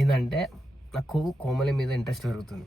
ఏంటంటే నాకు కోమలి మీద ఇంట్రెస్ట్ పెరుగుతుంది.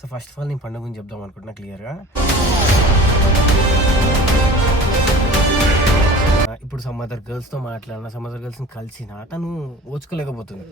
సో ఫస్ట్ ఆఫ్ ఆల్ నేను పండుగ గురించి చెప్దాం అనుకుంటున్నా క్లియర్గా ఇప్పుడు సమ్ అదర్ గర్ల్స్తో మాట్లాడిన సమ్ అదర్ గర్ల్స్ని కలిసిన తను ఓచుకోలేకపోతుంది.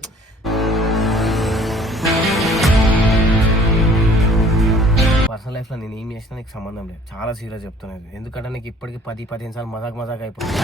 పర్సనల్ లైఫ్లో నేను ఏం చేసినా నీకు సంబంధం లేదు. చాలా సీరియస్ చెప్తున్నాను. ఎందుకంటే నీకు ఇప్పటికి పది పదిహేను సార్లు మజాక్ మజాక్ అయిపోతుంది.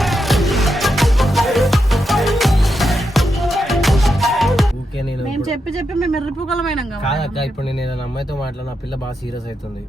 ఊకే నేను మేము చెప్పి చెప్పి మేము ఎర్రిపుగలమైనాం కదా. కాదక్క ఇప్పుడు నేను ఏదైనా అమ్మాయితో మాట్లాడిన ఆ పిల్ల బాగా సీరియస్ అవుతుంది.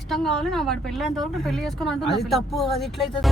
ఇష్టం కావాలి నా వాడు పెళ్ళి వరకు నేను పెళ్ళి చేసుకుని అది అంటున్నా తప్పు అది ఎట్లయితుంది?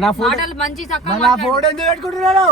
నా ఫోటో మాటలు మంచి చక్కగా నా ఫోటో ఎందుకు పెట్టుకుంటున్నాడు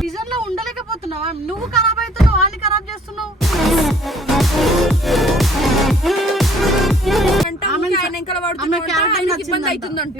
డిజైన్లో ఉండలేకపోతున్నావా? నువ్వు ఖరాబ్ అవుతున్నావు వాడిని ఖరాబ్ చేస్తున్నావు. అంటే ఆమె ఊరికే ఆయన వెనకాల ఆమె పడుతున్నావు అంటే క్యారెక్టర్ ఆయనకి ఇబ్బంది. అవుతుందంట.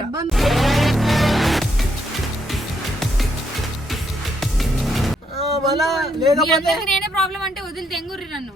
నేనే ప్రాబ్లం అంటే వదిలి తెంగుర్రి నన్ను.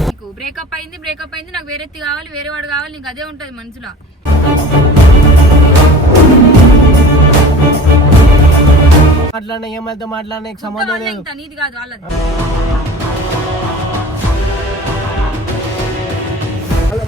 నీకు బ్రేకప్ అయింది బ్రేకప్ అయింది నాకు వేరే కావాలి వేరే వాడు కావాలి నీకు అదే ఉంటది మనసులో. మాట్లాడినా ఏమైతే మాట్లాడినా సంబంధం వాళ్ళ లేదు. నీది కాదు వాళ్ళది.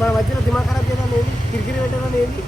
మన మధ్యలో దిమాగ్ ఖరాబ్ చేయడం ఏది? కిరికిరి పెట్టడం ఏది?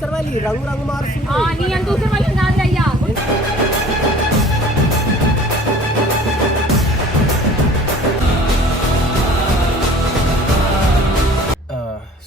ఈమె ఊసర వెళ్ళి రంగు రంగు మారుస్తుంది. ఆ, నీ అంత ఊసర వాళ్ళని కాదులే అయ్యా.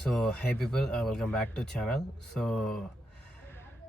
So hi people welcome back to channel. So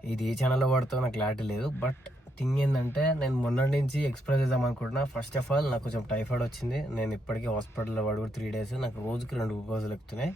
ఇది ఏ ఛానల్లో పడుతుందో నాకు క్లారిటీ లేదు. బట్ థింగ్ ఏంటంటే నేను మొన్నటి నుంచి ఎక్స్ప్రెస్ చేద్దాం అనుకుంటున్నా. ఫస్ట్ ఆఫ్ ఆల్ నాకు కొంచెం టైఫాయిడ్ వచ్చింది. నేను ఇప్పటికీ హాస్పిటల్లో పడుకు త్రీ డేస్ నాకు రోజుకి రెండు గ్లూకోజులు ఎక్కుతున్నాయి.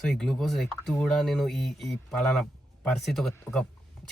సో ఈ గ్లూకోజ్ ఎక్కుతూ కూడా నేను ఈ ఈ పలానా పరిస్థితి ఒక ఒక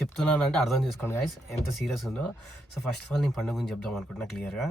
చెప్తున్నానంటే అర్థం చేసుకోండి గాయస్ ఎంత సీరియస్ ఉందో. సో ఫస్ట్ ఆఫ్ ఆల్ నేను పండుగ గురించి చెప్దాం అనుకుంటున్నా క్లియర్గా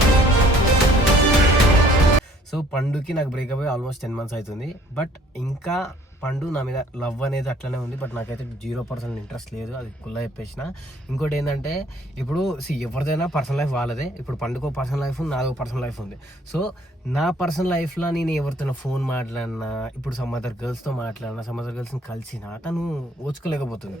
సో పండుకి నాకు బ్రేకప్ అయ్యి ఆల్మోస్ట్ టెన్ మంత్స్ అవుతుంది. బట్ ఇంకా పండు నా మీద లవ్ అనేది అట్లనే ఉంది. బట్ నాకైతే జీరో పర్సెంట్ ఇంట్రెస్ట్ లేదు. అది కుల్లా చెప్పేసిన. ఇంకోటి ఏంటంటే ఇప్పుడు సి ఎవరిదైనా పర్సనల్ లైఫ్ వాళ్ళదే. ఇప్పుడు పండుకో పర్సనల్ లైఫ్ నాదో పర్సనల్ లైఫ్ ఉంది. సో నా పర్సనల్ లైఫ్లో నేను ఎవరితో ఫోన్ మాట్లాడినా ఇప్పుడు సమ్ అదర్ గర్ల్స్తో మాట్లాడినా సమ్ అదర్ గర్ల్స్ని కలిసినా తను ఓచుకోలేకపోతుంది.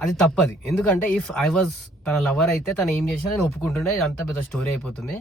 అది తప్పది. ఎందుకంటే ఇఫ్ ఐ వాజ్ తన లవర్ అయితే తను ఏం చేసినా నేను ఒప్పుకుంటుండే అంత పెద్ద స్టోరీ అయిపోతుంది.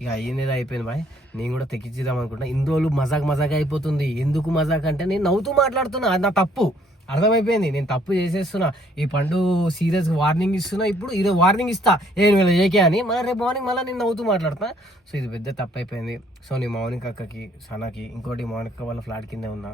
ఇక అయ్యేది అయిపోయింది బాయ్. నేను కూడా తెగించిద్దాం అనుకుంటా ఇన్ని రోజులు మజాక్ మజాక్ అయిపోతుంది. ఎందుకు మజాక్ అంటే నేను నవ్వుతూ మాట్లాడుతున్నా. అది నా తప్పు. అర్థమైపోయింది. నేను తప్పు చేసేస్తున్నా. ఈ పండు సీరియస్ వార్నింగ్ ఇస్తున్నా. ఇప్పుడు ఇది వార్నింగ్ ఇస్తా. ఏ ఏకే అని. మళ్ళీ రేపు మార్నింగ్ మళ్ళీ నేను నవ్వుతూ మాట్లాడతా సో ఇది పెద్ద తప్పు అయిపోయింది సో నీ మౌనిక అక్కకి సనాకి ఇంకోటి మౌనిక వాళ్ళ ఫ్లాట్ కింద ఉన్నా.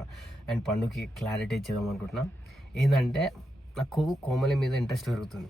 అండ్ పండుకి క్లారిటీ ఇచ్చేద్దాం అనుకుంటున్నా. ఏంటంటే నాకు కోమలి మీద ఇంట్రెస్ట్ పెరుగుతుంది.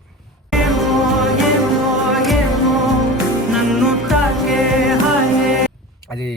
అది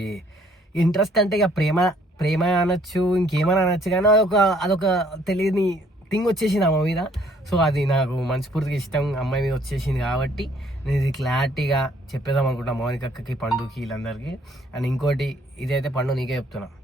ఇంట్రెస్ట్ అంటే ఇక ప్రేమ ప్రేమ అనొచ్చు ఇంకేమైనా అనొచ్చు కానీ అదొక అదొక తెలియని థింగ్ వచ్చేసింది అమ్మ మీద. సో అది నాకు మనస్ఫూర్తిగా ఇష్టం. అమ్మాయి మీద వచ్చేసింది కాబట్టి నేను ఇది క్లారిటీగా చెప్పేద్దాం అనుకుంటా మౌనిక అక్కకి పండుకి వీళ్ళందరికీ. అండ్ ఇంకోటి ఇదైతే పండు నీకే చెప్తున్నాను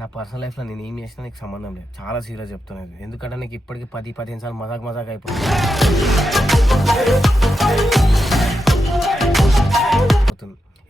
నా పర్సనల్ లైఫ్లో నేను ఏం చేసినా నీకు సంబంధం లేదు. చాలా సీరియస్ చెప్తున్నాను ఎందుకంటే నీకు ఇప్పటికి పది పదిహేను సార్లు మజాక్ మజాక్ అయిపోతుంది.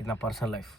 ఇది నా పర్సనల్ లైఫ్.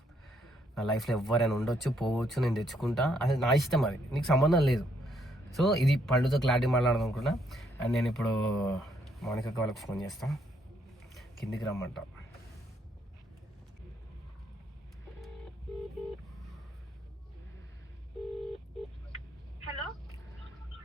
నా లైఫ్లో ఎవరైనా ఉండొచ్చు పోవచ్చు నేను తెచ్చుకుంటా. అది నా ఇష్టం అది. నీకు సంబంధం లేదు. సో ఇది పండుతో క్లారిటీ మాట్లాడదాం అండ్ నేను ఇప్పుడు మౌనిక వాళ్ళకి ఫోన్ చేస్తాను కిందికి రమ్మంటా.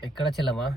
ఎక్కడ చెల్లమ్మా?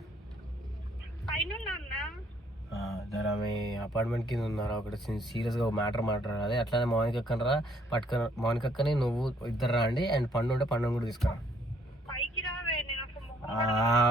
జర మీ అపార్ట్మెంట్ కింద ఉన్నారా ఒకటి సీరియస్గా ఒక మ్యాటర్ మాట్లాడాలి అట్లానే మౌనిక అక్కనరా పట్టుకొని మౌనిక అక్కని నువ్వు ఇద్దరు రండి అండ్ పండు ఉంటే పండుని కూడా తీసుకురా.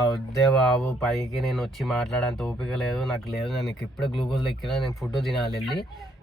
వద్దే బాబు పైకి నేను వచ్చి మాట్లాడేంత ఓపిక లేదు నాకు లేదు నేను ఇప్పుడే గ్లూకోజ్ ఎక్కినా నేను ఫుడ్ తినాలి వెళ్ళి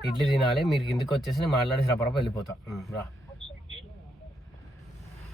ఇడ్లీ తినాలి మీరు కిందికి వచ్చేసి నేను మాట్లాడేసి రప్పరప్ప వెళ్ళిపోతా. రా.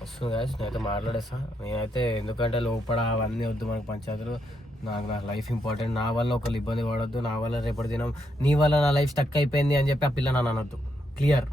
వస్తుంది guys. నేనైతే మాట్లాడేస్తా. నేనైతే ఎందుకంటే లోపల అవన్నీ వద్దు మనకు పంచాయతీలు. నాకు నా లైఫ్ ఇంపార్టెంట్ నా వల్ల ఒకళ్ళు ఇబ్బంది పడొద్దు. నా వల్ల రేపటి దినం నీ వల్ల నా లైఫ్ స్టక్ అయిపోయింది అని చెప్పి ఆ పిల్ల నన్ను అనొద్దు. క్లియర్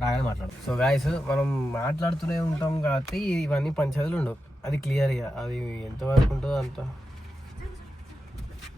రాగానే మాట్లాడు సో గాయస్ మనం మాట్లాడుతూనే ఉంటాం కాబట్టి ఇవన్నీ పంచాయతీలు ఉండవు. అది క్లియర్ ఇక. అది ఎంతవరకు ఉంటుందో అంత.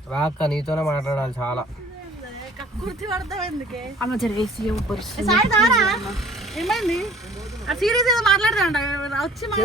రాక్క నీతోనే మాట్లాడాలి చాలా. ఏమైంది? ఆ సీరియస్ ఏదో మాట్లాడతాంట వచ్చి మా-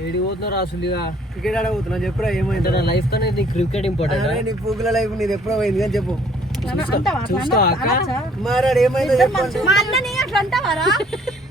ఏడి పోతున్నావు రాసులిగా క్రికెట్ ఆడబోతున్నా చెప్పురా ఏమైంది? నా లైఫ్ తోనే నీకు క్రికెట్ ఇంపార్టెంట్ నీ పూగుల లైఫ్ నీది ఎప్పుడో పోయింది అని చెప్పు? చూస్తావా అక్క? మారాడు ఏమైందో చెప్పు అంటే. మా అన్నని అట్లా అంటావారా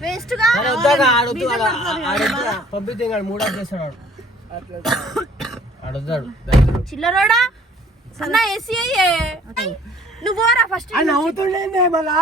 వేస్ట్గా అరే వద్దాక ఆడొద్దు ఆడ- ఆడొద్దు. పంపితే మూడు ఆఫ్ చేస్తాడు. ఆడొద్దాడు దరిద్రుడు. చిల్లరోడా? అన్న ఏసీ అయ్యే నువ్వు పోరా ఫస్ట్ నవ్వుతుండే మళ్ళా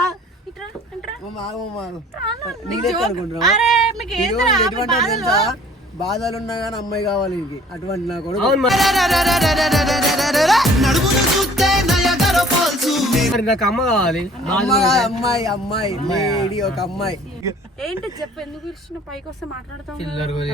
బాధలు? ఉన్నా కానీ అమ్మాయి కావాలి నీకు. అటువంటి నా కొడుకు. నాకు అమ్మ కావాలి. అమ్మాయి అమ్మాయి. అమ్మాయి. లేడీ ఒక అమ్మాయి. ఏంటి చెప్పు ఎందుకు పిలిచిన పైకి వస్తే మాట్లాడతాం.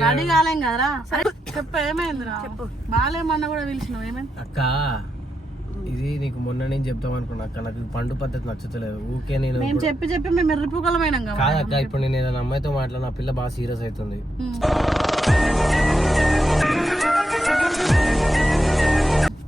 రెడీ కాలేం కదరా? సరే. చెప్పు ఏమైందిరా? చెప్పు. బాగాలేమన్నా కూడా పిలిచినావు ఏమైంది? అక్క ఇది నీకు మొన్న నేను చెప్తాం అనుకున్నా అక్క. నాకు పండు పద్ధతి నచ్చుతలేదు ఊకే నేను మేము చెప్పి చెప్పి మేము ఎర్రిపుకలమైనాం కదా కాదు. అక్క ఇప్పుడు నేను ఏదైనా అమ్మాయితో మాట్లాడిన ఆ పిల్ల బాగా సీరియస్ అవుతుంది.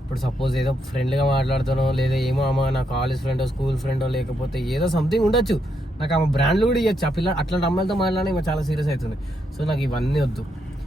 ఇప్పుడు సపోజ్ ఏదో ఫ్రెండ్గా మాట్లాడుతానో లేదా ఏమో అమ్మ నా కాలేజ్ ఫ్రెండో స్కూల్ ఫ్రెండో లేకపోతే ఏదో సంథింగ్ ఉండొచ్చు. నాకు ఆమె బ్రాండ్లు కూడా ఇవ్వచ్చు ఆ పిల్ల అట్లాంటి అమ్మాయిలతో మాట్లాడినా ఇంకా చాలా సీరియస్ అవుతుంది. సో నాకు ఇవన్నీ వద్దు.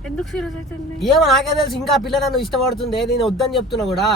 ఎందుకు సీరియస్ అవుతుంది? ఏమో నాకే తెలుసు ఇంకా ఆ పిల్ల నన్ను ఇష్టపడుతుంది. నేను వద్దని చెప్తున్నా కూడా.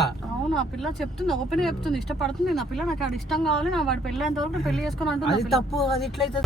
అవును ఆ పిల్ల చెప్తుంది ఓపెన్ చెప్తుంది ఇష్టపడుతుంది. నా పిల్ల నాకు ఆడ ఇష్టం కావాలి నా వాడు పెళ్ళేంత వరకు నేను పెళ్ళి చేసుకుని అంటుంది అది తప్పు అది ఎట్లయితే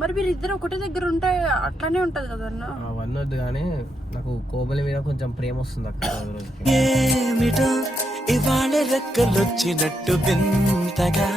మరి మీరు ఇద్దరు ఒకటే దగ్గర ఉంటే అట్లానే ఉంటది కదా అన్న? అవన్నీ వద్దు కానీ నాకు కోమలి మీద కొంచెం ప్రేమ వస్తుంది అక్క రోజు రోజుకి. ఏమిటో ఇవాళ రెక్కలొచ్చినట్టు వింతగా.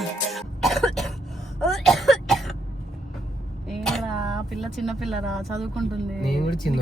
పిల్ల చిన్న పిల్లరా చదువుకుంటుంది.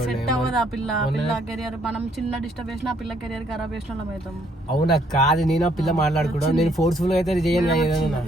సెట్ అవ్వదు ఆ పిల్ల. పిల్ల కెరియర్ మనం చిన్న డిస్టర్బ్ చేసిన ఆ పిల్ల కెరియర్ ఖరాబ్ చేసిన వాళ్ళం అవుతాం. అవునా? కాదు నేను ఆ పిల్ల మాట్లాడుకోవడం నేను ఫోర్స్ఫుల్ అయితే అది చేయను కానీ ఏదైనా.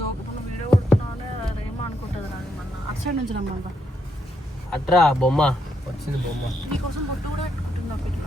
జోక్ వీడియో కొడుతున్నావు ఏమో అనుకుంటుంది అటు సైడ్ నుంచి రమ్మంట. అట్రా బొమ్మ. వచ్చింది బొమ్మ. నీకోసం బొట్టు కూడా పెట్టుకుంటుంది ఆ పిల్ల.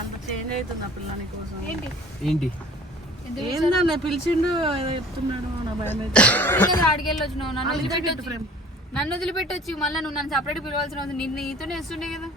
అంత చేంజ్ అవుతుంది ఆ పిల్ల నీకోసం. ఏంటి? ఏంటి? ఏందన్న పిలిచిండు ఏదో చెప్తున్నాడు నా భయం వచ్చినావు నన్ను వదిలిపెట్టొచ్చు నన్ను వదిలిపెట్టొచ్చు మళ్ళీ నువ్వు నన్ను సపరేట్ పిలవాల్సిన అవసరం నిన్ను నీతోనే వస్తుండే కదా.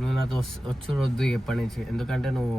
నువ్వు నాతో వచ్చు వద్దు ఎప్పటి నుంచి. ఎందుకంటే నువ్వు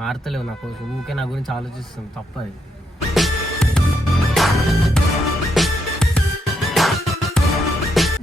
మారతలేవు నాకు ఊకే నా గురించి ఆలోచిస్తుంది తప్పది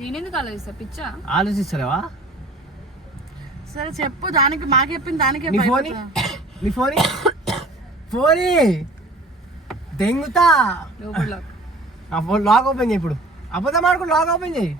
నేనెందుకు ఆలోచిస్తా? పిచ్చా? ఆలోచిస్తలేవా? సరే చెప్పు. దానికి మాకు చెప్పింది దానికే నీ ఫోన్. నీ ఫోన్? ఫోన్ దెంగుతా. ఫోన్ లాక్ ఓపెన్ చేయి ఇప్పుడు. అబద్ధం ఆడుకుని లాక్ ఓపెన్ చేయి.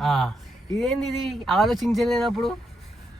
ఆ, ఇదేంది ఇది? ఆలోచించలేనప్పుడు.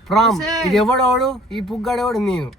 ప్రామ్ ఇది ఎవడోడు? ఈ పుగ్గడేవాడు? నేను.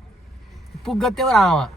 పుగ్గత్తేవో రావా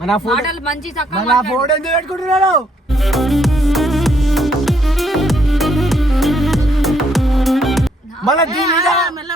మన మంచి మన ఫోటో ఎందుకు పెట్టుకుంటున్నాడు? మన దీని మీద మెల్ల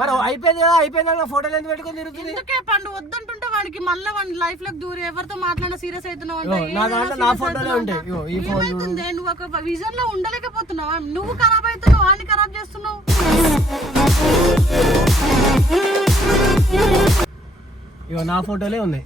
మరి అయిపోయింది కదా అయిపోయింది ఫోటోలు ఎందుకు పెట్టుకొని తిరుగుతుంది? ఎందుకే పండు వద్దంటుంటే వాడికి మళ్ళీ వాడి లైఫ్లోకి దూరి ఎవరితో మాట్లాడినా సీరియస్ అవుతున్నావు అంటే నా ఫోటోలే ఉంటాయి. ఈ ఫోన్ నువ్వు ఒక విజన్లో ఉండలేకపోతున్నావా? నువ్వు ఖరాబ్ అవుతున్నావు వాడిని ఖరాబ్ చేస్తున్నావు. ఇగో నా ఫోటోలే ఉన్నాయి.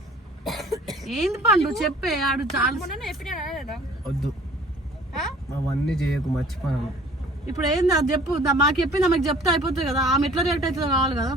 ఏంది పండు? చెప్పే ఆడు చాలా. వద్దు. అవన్నీ చేయకు మర్చిపోయాను. ఇప్పుడు ఏంది? అది చెప్పు. మాకు చెప్పింది ఆమెకు చెప్తే అయిపోతుంది కదా. ఆమె ఎట్లా రియాక్ట్ అవుతుందో కావాలి కదా?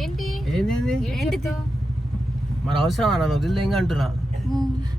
ఏంటి? ఏంది ఏంటి మరి అవసరం నన్ను వదిలేం అంటున్నా?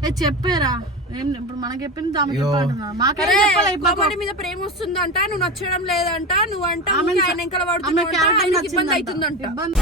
ఏ చెప్పారా? ఏం ఇప్పుడు మనకి చెప్పింది ఆమె చెప్పంటున్నా మాకేం మీద ప్రేమ వస్తుందంట. నువ్వు నచ్చడం లేదంట. నువ్వు అంట ఆయన క్యారెక్టర్ ఆయనకి ఇబ్బంది. అవుతుందంట. ఇబ్బంది.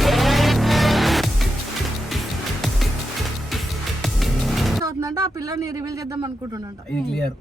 అవుతుందంట. ఆ పిల్లని రివీల్ చేద్దాం అనుకుంటున్నాంట ఇది క్లియర్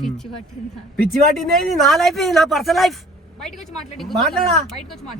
పిచ్చి పట్టిందా? నా లైఫ్ ఇది నా పర్సనల్ లైఫ్? బయటకు వచ్చి మాట్లాడి?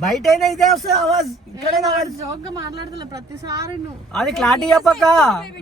బయట అయినా ఇదే వస్తుంది ఆవాజ్. ఇక్కడే నా వాయిస్. జోక్గా మాట్లాడతలే ప్రతిసారి నువ్వు. అది క్లారిటీ చెప్పక్క.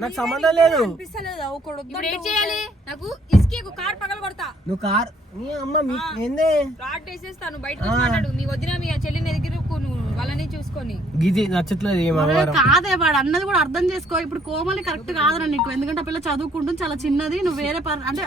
నాకు సంబంధం లేదు. ఇప్పుడు ఏం చేయాలి? నాకు ఇసుకి ఒక కార్ పగల కొడతా. నువ్వు కార్ నీ అమ్మ మీ ఏందే? రాడ్ వేసేస్తాను బయటకు వచ్చి మాట్లాడు. నీ వదిన మీ చెల్లిని ఎదిగి నువ్వు వాళ్ళని చూసుకొని. గిది నచ్చట్లేదు కాదే వాడు అన్నది కూడా అర్థం చేసుకో. ఇప్పుడు కోమలి కరెక్ట్ కాదురా నీకు. ఎందుకంటే పిల్ల చదువుకుంటుంది చాలా చిన్నది. నువ్వు వేరే పర్ అంటే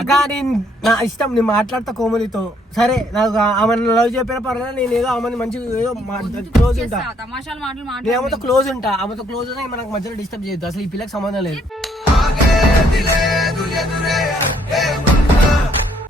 అక్క నేను నా ఇష్టం నేను మాట్లాడతా కోమలితో. సరే నాకు ఆమె లవ్ చెప్పిన పర్లేదు నేను ఏదో ఆమెను మంచిగా ఏదో క్లోజ్ ఉంటా. తమాషాలు మాటలు నేను మాట్లాడు ఆమెతో క్లోజ్ ఉంటా? ఆమెతో క్లోజ్ ఉన్నా మనకు మధ్యలో డిస్టర్బ్ చేయొద్దు. అసలు ఈ పిల్లకి సంబంధం లేదు.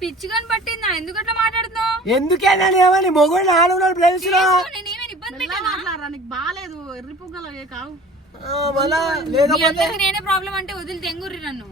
పిచ్చిగాని పట్టిందా? ఎందుకు అట్లా మాట్లాడుతున్నావు? ఎందుకే నేను ఏమని మొగుడు నాలుగు ప్రేమిస్తున్నా? నేనేమైనా ఇబ్బంది మెల్లగా మాట్లాడరా నీకు బాగాలేదు. ఎర్రి పుగ్గలు ఏ కావు మళ్ళా లేకపోతే నేనే ప్రాబ్లం అంటే వదిలి తెంగుర్రి నన్ను.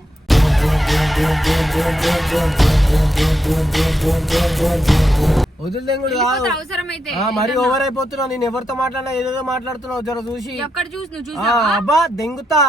మరి ఓవర్ అయిపోతున్నావు నేను ఎవరితో మాట్లాడినా ఏదేదో మాట్లాడుతున్నావు జర చూసి. ఎక్కడ చూసి నువ్వు ఆ, చూసా అబ్బా దెంగుతా.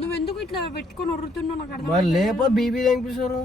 నువ్వు ఎందుకు ఇట్లా పెట్టుకొని ఉరుతున్నావు నాకు అర్థం మరి లేపో బీబీ దెంగిపిస్తారు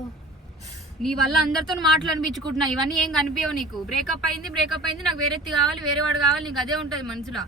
నీ వల్ల అందరితో మాట్లాడిపించుకుంటున్నా. ఇవన్నీ ఏం కనిపించవు నీకు. బ్రేకప్ అయింది బ్రేకప్ అయింది. నాకు వేరే కావాలి వేరే వాడు కావాలి. నీకు అదే ఉంటది మనసులో.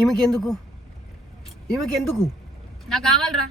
ఈమెకి ఎందుకు ఈమెకి ఎందుకు నాకు కావాలరా?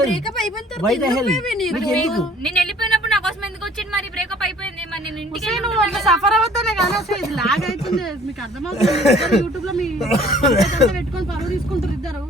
బ్రేకప్ అయిపోయిన తర్వాత ఎందుకు నేను వెళ్ళిపోయినప్పుడు నా కోసం ఎందుకు వచ్చింది? మరి బ్రేకప్ అయిపోయింది. మరి నేను ఇంటికి అసలు వెళ్ళి నువ్వు అట్లా సఫర్ అవుతానే కానీ అసలు ఇది లాగ్ అవుతుంది. మీకు అర్థమవుతుంది. యూట్యూబ్లో మీ అంతా పెట్టుకొని పరువు తీసుకుంటారు ఇద్దరు.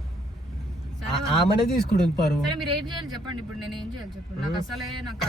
ఆమెనే తీసుకుంటుంది మీరు ఏం చేయాలి చెప్పండి. ఇప్పుడు నేను ఏం చేయాలి చెప్పండి? నాకు అసలే నాకు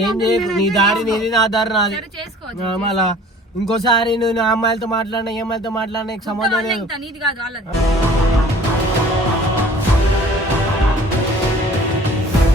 ఏం చేయకు నీ దారి నీది నా దారి నాది. సరే చేసుకో ఆ, మళ్ళా ఇంకోసారి నువ్వు నా అమ్మాయిలతో మాట్లాడినా ఏ అమ్మాయిలతో మాట్లాడినా నీకు సంబంధం వాళ్ళ లేదు. ఇంకా నీది కాదు వాళ్ళది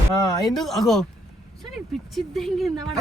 ఆ, ఎందుకు? అగో. సో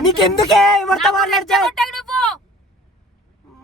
నీకు ఎందుకే ఎవరితో మాట్లాడితే?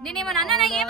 నేనేమన్నా అన్నా ఏ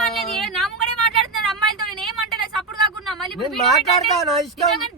నా ముంగడే మాట్లాడుతున్నాను అమ్మాయిలతో. నేను ఏమంటలేదు సప్పుడు కాకుండా. మళ్ళీ ఇప్పుడు నేను వీడియో మాట్లాడతా, నా పెట్టండి. ఇష్టం. నిజంగానే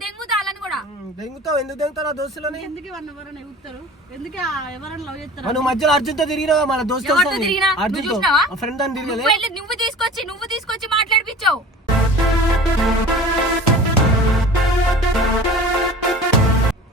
దెంగుతావు? ఎందుకు దెంగుతావు నా దోస్తులని? ఎందుకు ఎవరిని ఎవరైనా ఎగుతారు? ఎందుకు ఆ ఎవరైనా లవ్ చేస్తారు? ఆ, నువ్వు మధ్యలో అర్జున్తో తిరిగినావా మన దోస్తు ఎవరితో తిరిగినా? నువ్వు అర్జున్తో చూసినావా? ఫ్రెండ్ అని తిరగలే. నువ్వు వెళ్ళి నువ్వు తీసుకొచ్చి నువ్వు తీసుకొచ్చి మాట్లాడిపించావు.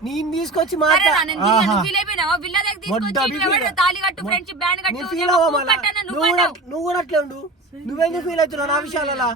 నేను తీసుకొచ్చి నేను తిరిగా. నువ్వు ఫీల్ అయిపోయినావా? దగ్గర తీసుకొచ్చి ఇంట్లో పెడితే తాళి కట్టు ఫ్రెండ్షిప్ బ్యాండ్ నేను కట్టు ఫీల్ ఏమో అవ్వ పువ్వు మళ్ళా. కట్టన్నా, నువ్వు నువ్వు కూడా. నువ్వు అట్లే ఉండు. నువ్వెందుకు ఫీల్ అవుతున్నావు? నా విషయాలలో.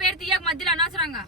పేరు తీయక మధ్యలో అనవసరంగా.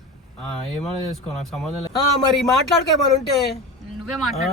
ఏమైనా చేసుకో నాకు సంబంధం లేదు. ఆ, మరి మాట్లాడుకో ఏమైనా ఉంటే. నువ్వే మాట్లాడు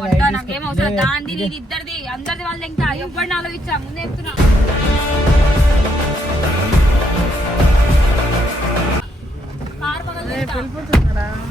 మొత్తం నాకేం. అవసరం దాంది నీది ఇద్దరిది అందరిది వాళ్ళది ఇంకా ఎవరిని ఆలోచించా ముందే చెప్తున్నా.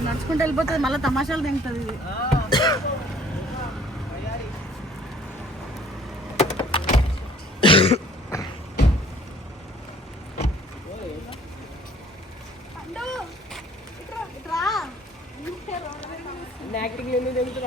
నడుచుకుంటూ వెళ్ళిపోతుంది. మళ్ళీ తమాషాలు తింటుంది. ఇది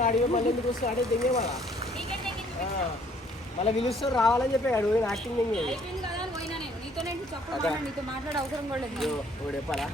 అడిగి మళ్ళీ ఎందుకు తెంగేవాడా నీకేం తెగింది? మళ్ళీ పిలుస్తారు రావాలని చెప్పాడు నేను. యాక్టింగ్ ఒకటి చెప్పాలా?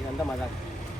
ఇదంతా మజాక్.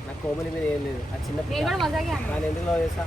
నాకు కోమలి మీద ఏం లేదు. ఆ చిన్న నేను ఎందుకు లవ్ చేస్తా?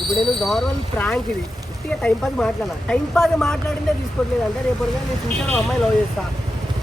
ఇప్పుడు నేను నార్మల్ ప్రాంక్ ఇది. ఉట్టిగా టైం పాస్ మాట్లాడినా టైం పాస్ మాట్లాడిందే తీసుకోవట్లేదు అంటే రేపు నేను చూసాను అమ్మాయి లవ్ చేస్తా.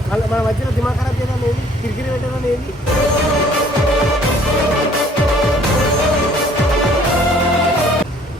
వాళ్ళ మన మధ్యలో దిమాగ్ ఖరాబ్ చేయడం ఏంది? కిరికిరి పెట్టడం ఏంది?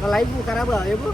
నా లైఫ్ ఖరాబ్ కాదు రేపు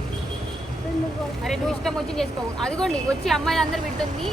అరే నువ్వు ఇష్టం వచ్చి చేసుకో అదిగోండి వచ్చి అమ్మాయిలు అందరూ వింటుంది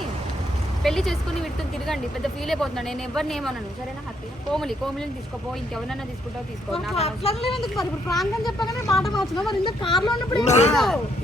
పెళ్ళి చేసుకుని వింటుంది తిరగండి పెద్ద ఫీల్ అయిపోతున్నాను నేను ఎవరిని ఏమన్నాను సరేనా హ్యాపీగా? కోమలి కోమలిని తీసుకోపో ఇంకెవరన్నా తీసుకుంటావు తీసుకో?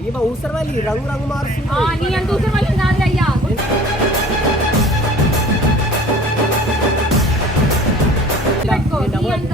ఈమె ఊసర వెళ్ళి రంగు రంగు మారుస్తుంది. ఆ, నీ అంత ఊసర మళ్ళీ కాదు అయ్యా.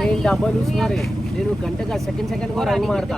నేను డబ్బా చూసి. మరి నేను గంటగా సెకండ్ సెకండ్ కూడా రంగు మారుతా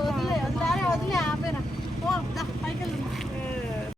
వదిలే వదిలే